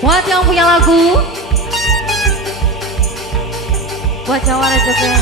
Buat yang punya lagu Buat Jawara juga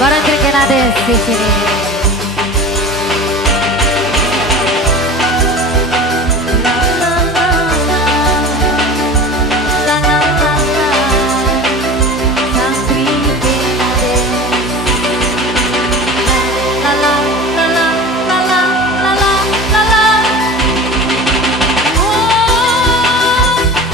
Barang Trikenades di sini.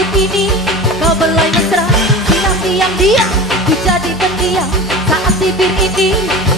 Bibir ini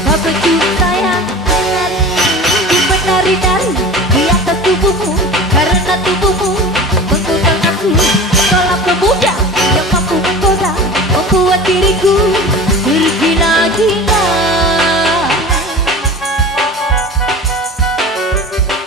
Kau pencium sayang. Ku menari-nari di atas tubuhmu. Karena tubuhmu mengundang aku. Sekolah pemuda yang mampu menggoda Membuat diriku bergila-gila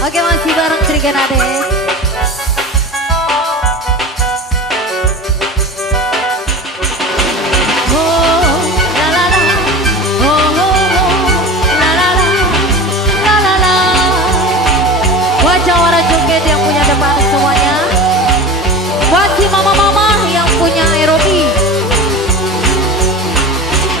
Oke masih bareng Triganades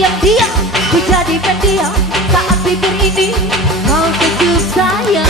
diam-diam Ku jadi pendiam saat bibir ini. Kau kecup saya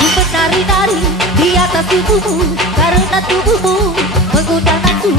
Ku menari-nari di atas tubuhmu. Karena tubuhmu mengundang aku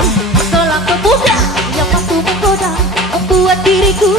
Seorang pemuda yang mampu menggoda Membuat diriku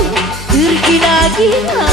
tergila-gila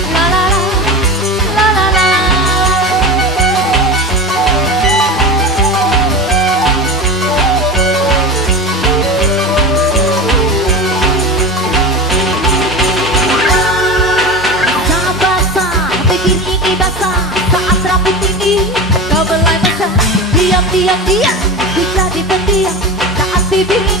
diam-diam bisa dipendiam saat bibir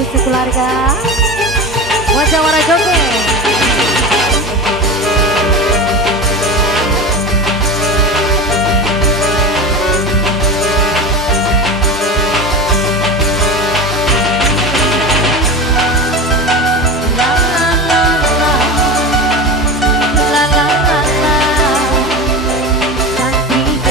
wajib keluarga. Wajah warna joget